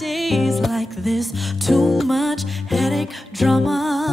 days like this. Too much headache, drama.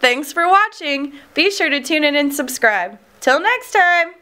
Thanks for watching. Be sure to tune in and subscribe. Till next time.